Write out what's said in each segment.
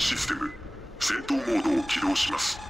システム。戦闘モードを起動します。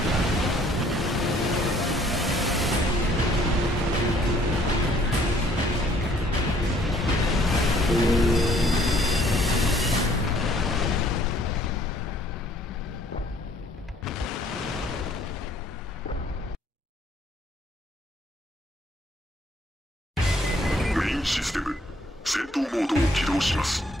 システム。戦闘モードを起動します。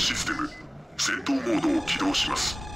システム戦闘モードを起動します。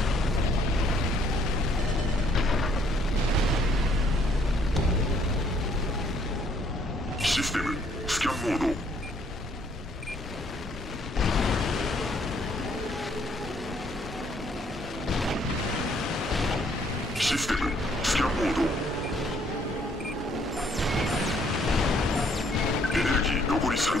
残り30%エ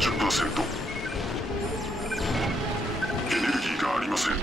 ネルギーがありません。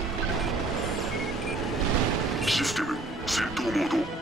システム戦闘モード。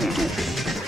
すごい。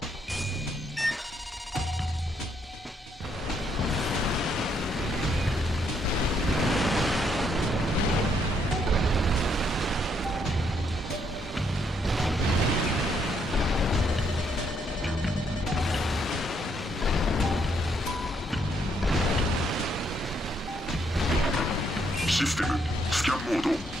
システムスキャンモード。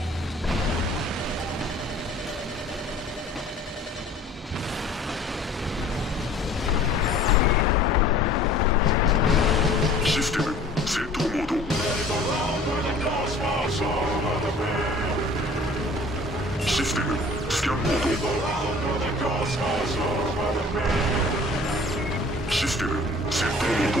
システムセットモード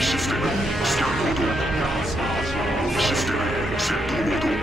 システムスキャンーシステム戦闘モード。